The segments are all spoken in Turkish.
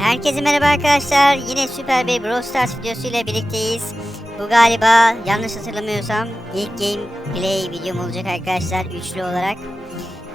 Herkese merhaba arkadaşlar. Yine Süper Bey Brawl Stars videosuyla birlikteyiz. Bu galiba yanlış hatırlamıyorsam ilk gameplay videom olacak arkadaşlar üçlü olarak.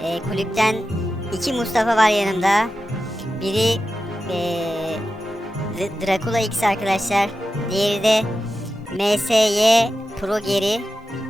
Ee, kulüpten iki Mustafa var yanımda. Biri D- Dracula X arkadaşlar. Diğeri de MSY Pro Geri.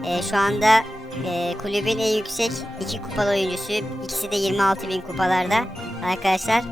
Ee, şu anda ee, kulübün en yüksek iki kupalı oyuncusu. İkisi de 26.000 kupalarda arkadaşlar.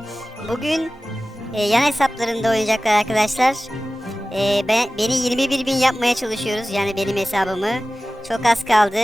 Bugün e, yan hesaplarında oynayacaklar arkadaşlar. E, ben, beni 21 bin yapmaya çalışıyoruz. Yani benim hesabımı. Çok az kaldı.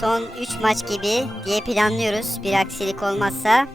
Son 3 maç gibi diye planlıyoruz. Bir aksilik olmazsa.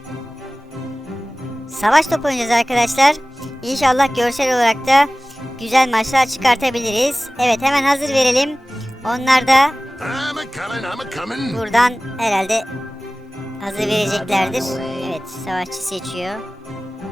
Savaş topu oynayacağız arkadaşlar. İnşallah görsel olarak da güzel maçlar çıkartabiliriz. Evet hemen hazır verelim. Onlar da buradan herhalde hazır vereceklerdir. Evet savaşçı seçiyor.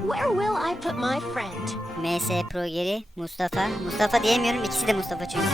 Where will I put my friend? MS Pro geri Mustafa. Mustafa diyemiyorum ikisi de Mustafa çünkü.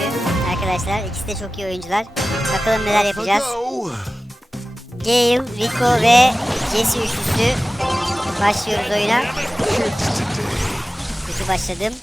Arkadaşlar ikisi de çok iyi oyuncular. Bakalım neler yapacağız. Gale, Rico ve Jesse üçlüsü. Başlıyoruz oyuna. Kötü başladım.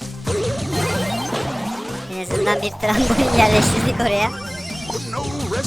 En azından bir trambolin yerleştirdik oraya.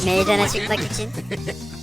The Meydana çıkmak için.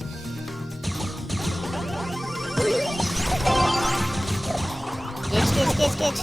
Geç geç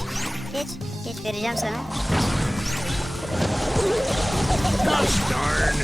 geç geç. Vereceğim sana. Gosh darn.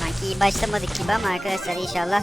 Sanki iyi başlamadık gibi ama arkadaşlar inşallah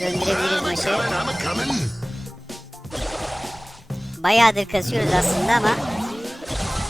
döndürebiliriz maçı. Bayağıdır kasıyoruz aslında ama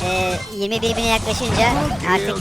e, 21 bine yaklaşınca artık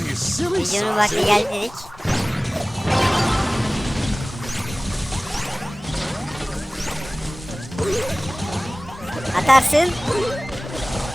videonun vakti geldi dedik. Atarsın.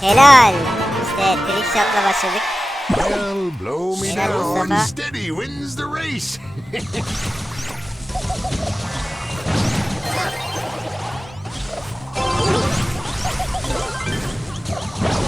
Helal. İşte trick shot'la başladık. Well, blow me Helal down. Mustafa. Steady wins the race.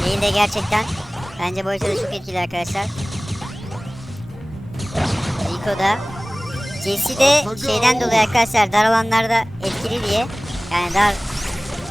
Değil de gerçekten bence bu haritada çok etkili arkadaşlar. Rico da Jesse de şeyden dolayı arkadaşlar dar alanlarda etkili diye yani dar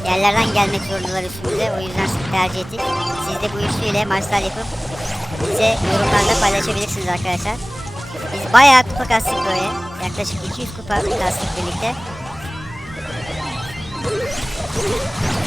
yerlerden gelmek zorundalar üstümüze o yüzden tercih ettik. Siz de bu üçlüyle maçlar yapıp bize yorumlarda paylaşabilirsiniz arkadaşlar. Biz bayağı kupa kastık böyle. Yaklaşık 200 kupa kastık birlikte.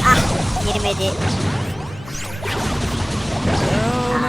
Ah girmedi.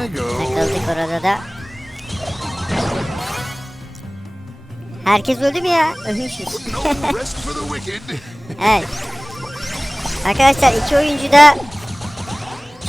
Takıldık orada da. Herkes öldü mü ya? Ölmüşüz. Evet. Arkadaşlar iki oyuncu da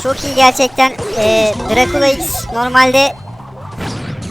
çok iyi gerçekten. Ee, Dracula X normalde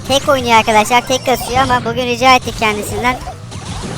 tek oynuyor arkadaşlar. Tek kasıyor ama bugün rica ettik kendisinden.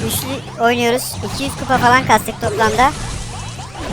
Üçlü oynuyoruz. 200 kupa falan kastık toplamda.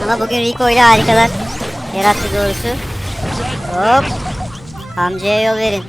Ama bugün Rico ile harikalar yarattı doğrusu. Hop. Amcaya yol verin.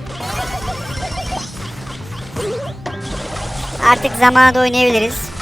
Artık zamanında oynayabiliriz.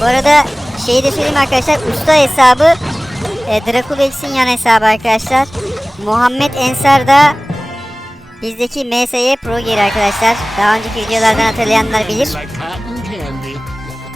Bu arada şeyi de söyleyeyim arkadaşlar. Usta hesabı e, Dracula X'in yan hesabı arkadaşlar. Muhammed Ensar da bizdeki MSY Pro geri arkadaşlar. Daha önceki videolardan hatırlayanlar bilir.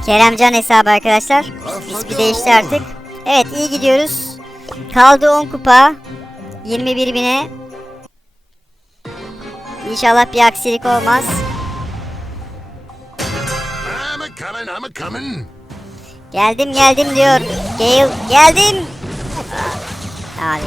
Keremcan hesabı arkadaşlar. İsmi değişti artık. Evet iyi gidiyoruz. Kaldı 10 kupa. 21 bine. İnşallah bir aksilik olmaz. Coming, I'm a coming. Geldim geldim diyor. Gale geldim. Abi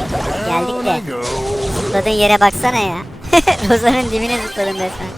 geldik de. Zıpladığın yere baksana ya. Rozanın dibine zıpladım resmen.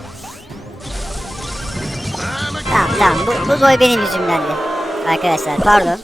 Tamam tamam bu, bu gol benim yüzümdendi. Arkadaşlar pardon.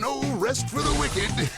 No rest for the wicked.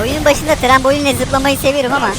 Oyunun başında trambolinle zıplamayı seviyorum ama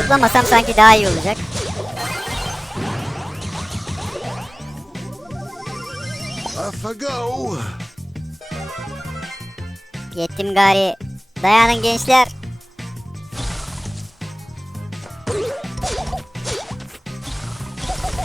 zıplamasam sanki daha iyi olacak. Yettim gari. Dayanın gençler.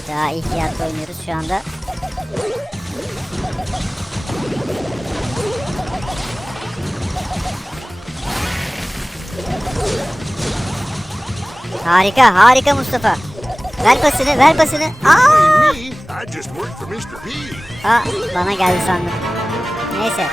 Daha ihtiyatlı oynuyoruz şu anda. Harika harika Mustafa. Ver pasını ver pasını. Aa! Aa bana geldi sandım. Neyse.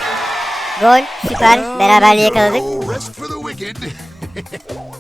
Gol süper beraberliği yakaladık. No rest for the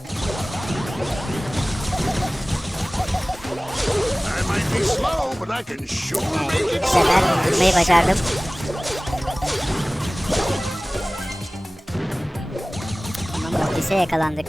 Mortis'e yakalandık.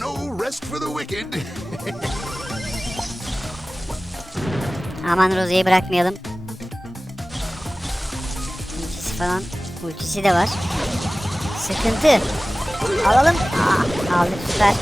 No rest for the wicked. Aman Rozi'yi bırakmayalım. Ultisi falan. Ultisi de var. Sıkıntı. Alalım. Aa, aldık süper.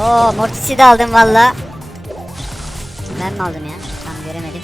Oo Mortis'i de aldım valla. Ben mi aldım ya? Tam göremedim.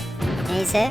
Neyse.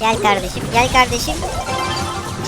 Gel kardeşim gel kardeşim.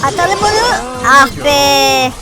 Atalım onu. Ah be.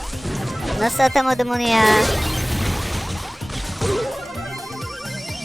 Nasıl atamadım onu ya?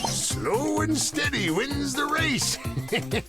Slow and steady wins the race.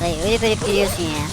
Dayı öyle böyle biliyorsun ya.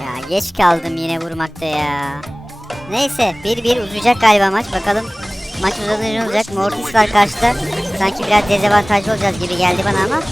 Ya geç kaldım yine vurmakta ya. Neyse 1-1 uzayacak galiba maç bakalım. Maç ne olacak? Mortis var karşıda. Sanki biraz dezavantajlı olacağız gibi geldi bana ama.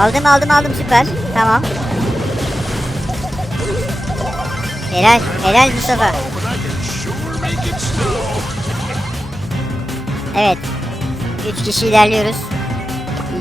Aldım aldım aldım süper. Tamam. Helal helal Mustafa. Evet. 3 kişi ilerliyoruz.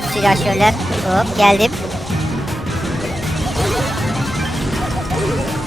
3 silahşörler. Hop geldim.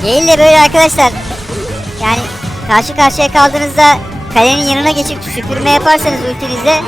Değil de böyle arkadaşlar. Yani karşı karşıya kaldığınızda kalenin yanına geçip süpürme yaparsanız ultinizle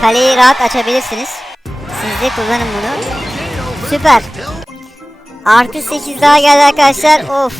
kaleyi rahat açabilirsiniz. Siz de kullanın bunu. Süper. Artı 8 daha geldi arkadaşlar. Of.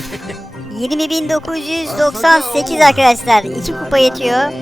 20.998 arkadaşlar. 2 kupa yetiyor.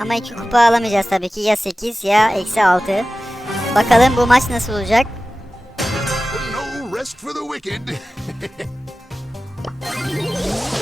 Ama 2 kupa alamayacağız tabii ki. Ya 8 ya eksi 6. Bakalım bu maç nasıl olacak.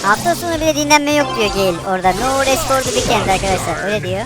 Hafta sonu bile dinlenme yok diyor Gale orada. No rest for the weekend arkadaşlar. Öyle diyor.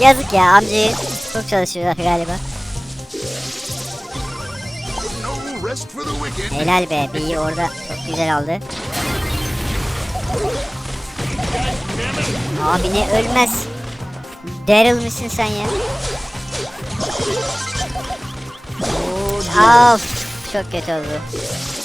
Yazık ya amcayı çok çalışıyorlar galiba. Helal be. B'yi orada çok güzel aldı. Abi ne ölmez. Daryl misin sen ya? Of çok kötü oldu.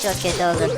Çok kötü oldu.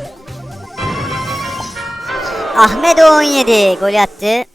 Ahmet 17 gol attı.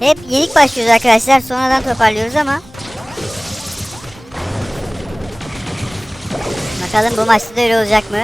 Hep yenik başlıyoruz arkadaşlar. Sonradan toparlıyoruz ama. Bakalım bu maçta da öyle olacak mı?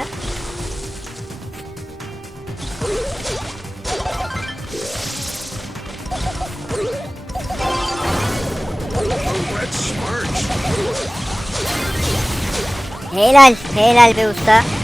Helal, helal be usta.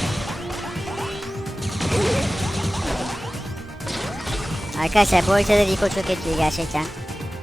Arkadaşlar bu haritada Rico çok etkili gerçekten.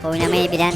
Oynamayı bilen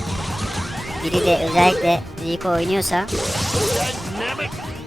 biri de özellikle Rico oynuyorsa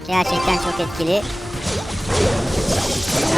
gerçekten çok etkili.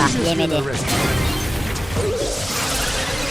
Ah yemedi.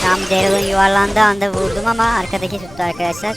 Tam Daryl'ın yuvarlandığı anda vurdum ama arkadaki tuttu arkadaşlar.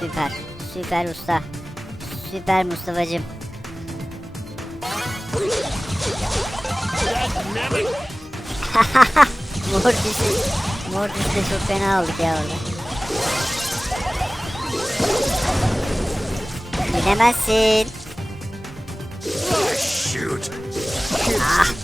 Süper. Süper usta. Süper Mustafa'cım. Mortis. Mortis de çok fena aldık ya orada. Gidemezsin. Oh, shoot.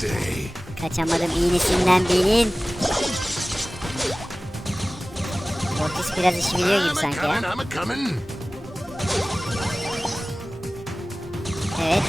Today. Kaçamadım iğnesinden benim. Mortis biraz işi biliyor gibi sanki ya. Evet.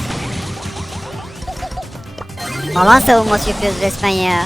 Alan savunması yapıyoruz resmen ya.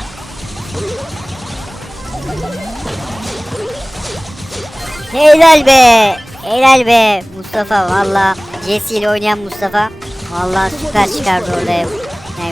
Helal be. Helal be Mustafa valla. Jesse ile oynayan Mustafa. Valla süper çıkardı orada. Yani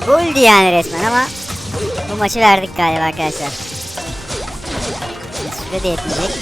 goldü yani resmen ama bu maçı verdik galiba arkadaşlar. Süre de yetmeyecek.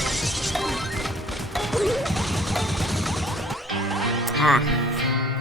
Ha.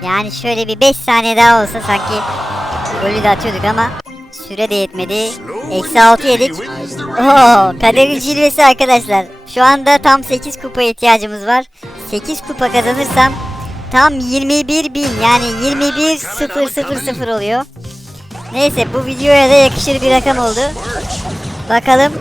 Yani şöyle bir 5 saniye daha olsa sanki golü de atıyorduk ama Süre de yetmedi. Eksi and 6 steady yedik. Oo, kaderin cilvesi arkadaşlar. Şu anda tam 8 kupa ihtiyacımız var. 8 kupa kazanırsam tam 21 bin yani 21 0 0 0 oluyor. Neyse bu videoya da yakışır bir rakam oldu. Bakalım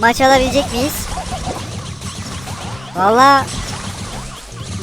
maç alabilecek miyiz? Valla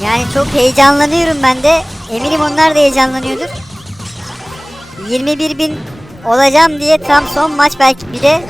yani çok heyecanlanıyorum ben de. Eminim onlar da heyecanlanıyordur. 21 bin olacağım diye tam son maç belki bir de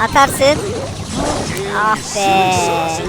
atarsın. Ah be.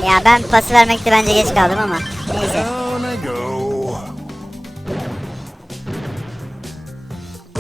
Ya ben pası vermekte bence geç kaldım ama. Neyse.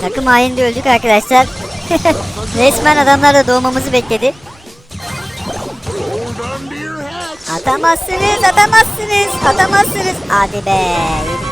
Takım halinde öldük arkadaşlar. Resmen adamlar da doğmamızı bekledi. Atamazsınız, atamazsınız, atamazsınız. Hadi be,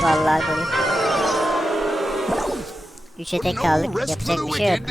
vallahi golü. Üçe tek kaldık, yapacak bir şey yok.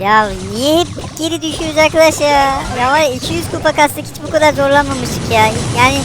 Ya niye hep geri düşüyoruz arkadaş ya? Ya var ya 200 kupa kastık hiç bu kadar zorlanmamıştık ya. Yani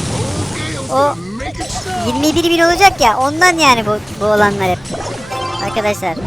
o make it stop. 21 bin olacak ya ondan yani bu, bu olanlar hep. Arkadaşlar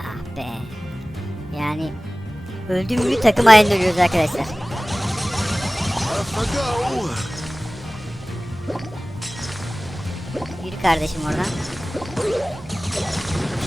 ah be. Yani öldüm mü takım halinde ölüyoruz arkadaşlar. Yürü kardeşim oradan.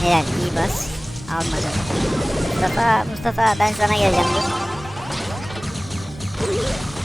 Helal iyi bas. Almadım. Mustafa Mustafa ben sana geleceğim.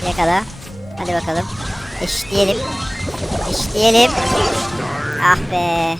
Yakala. Hadi bakalım. Eşitleyelim. Eşitleyelim. Ah be.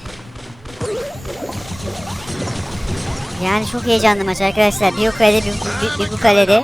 Yani çok heyecanlı maç arkadaşlar. Bir o kalede bir, bir, bir bu kalede.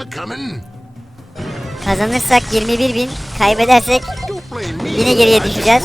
Kazanırsak 21 bin. Kaybedersek yine geriye düşeceğiz.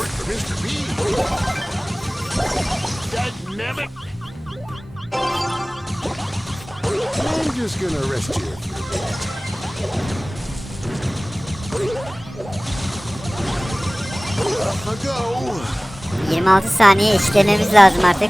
Dagnabbit. I'm just gonna arrest you. Off I go. 26 saniye eşitlememiz lazım artık.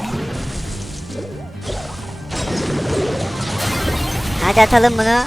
Hadi atalım bunu.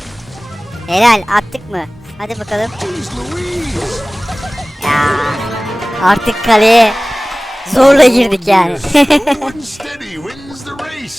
Helal attık mı? Hadi bakalım. Ya artık kaleye zorla girdik yani.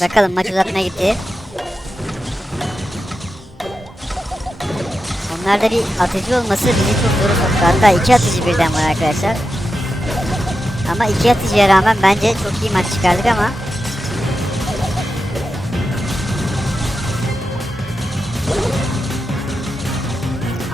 Bakalım maç uzatmaya gitti. Onlarda bir atıcı olması bizi çok zor soktu. Hatta iki atıcı birden var arkadaşlar. Ama iki atıcıya rağmen bence çok iyi maç çıkardık ama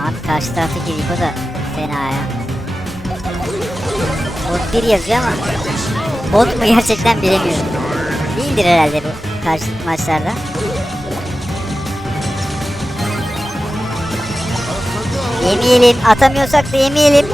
Abi karşı taraftaki Rico da fena ya. Bot 1 yazıyor ama bot mu gerçekten bilemiyorum. Değildir herhalde bu karşı maçlarda. Yemeyelim. Atamıyorsak da yemeyelim.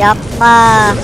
Yapma.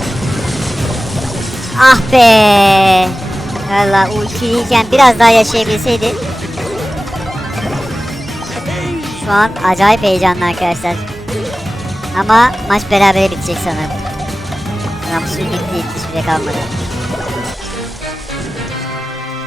Ah be. Valla ultiliyken biraz daha yaşayabilseydi. Şu an acayip heyecanlı arkadaşlar. Ama maç berabere bitecek sanırım. Süre bitti, bitti süre kalmadı.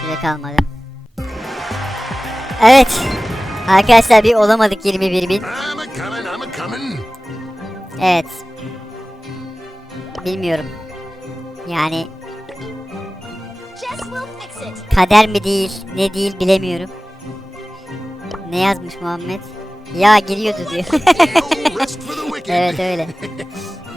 Süre kalmadı. Evet. Arkadaşlar bir olamadık 21 bin. Evet. Bilmiyorum. Yani kader mi değil, ne değil bilemiyorum. Ne yazmış Muhammed? Ya giriyordu diyor. Evet öyle.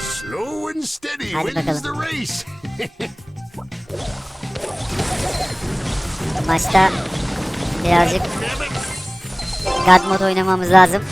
Slow and steady wins the race. Maçta birazcık God mod oynamamız lazım.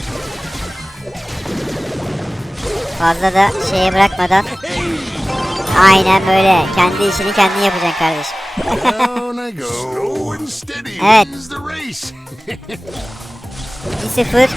Fazla da şeye bırakmadan. Aynen böyle. Kendi işini kendin yapacaksın kardeşim. Evet. wins the race. 1-0.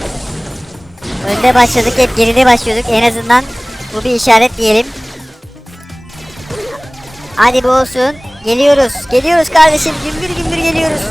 Önde başladık hep geride başlıyorduk. En azından bu bir işaret diyelim. Hadi bu olsun. Geliyoruz. Geliyoruz kardeşim. Gümbür gümbür geliyoruz.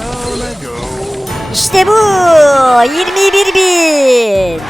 İşte bu. 21 bin.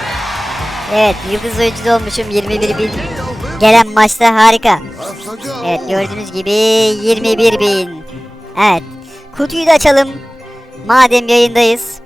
Evet yıldız oyuncu olmuşum 21 bin. Gelen maçta harika. Evet gördüğünüz gibi 21 bin. Evet kutuyu da açalım. Madem yayındayız.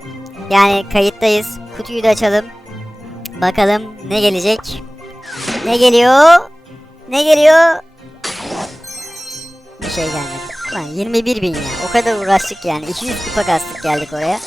Yani kayıttayız. Kutuyu da açalım. Bakalım ne gelecek. Ne geliyor? Ne geliyor? Bir şey gelmedi. Lan 21 bin ya. O kadar uğraştık yani. 200 kupa kastık geldik oraya.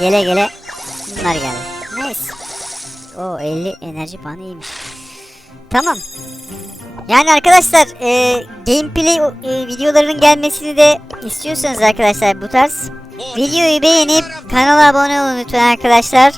Gele gele bunlar geldi. Neyse. O 50 enerji puanı iyiymiş. Tamam. Yani arkadaşlar e, gameplay e, videolarının gelmesini de istiyorsanız arkadaşlar bu tarz videoyu beğenip kanala abone olun lütfen arkadaşlar.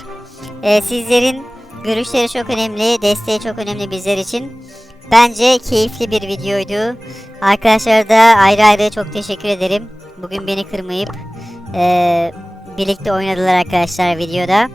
E, sizlerin görüşleri çok önemli, desteği çok önemli bizler için. Bence keyifli bir videoydu. Arkadaşlara da ayrı ayrı çok teşekkür ederim. Bugün beni kırmayıp e, birlikte oynadılar arkadaşlar videoda.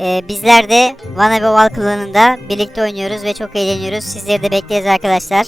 E, bizler de Vana ve Oval klanında birlikte oynuyoruz ve çok eğleniyoruz. Sizleri de bekleriz arkadaşlar.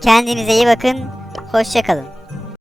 Kendinize iyi bakın. Hoşçakalın.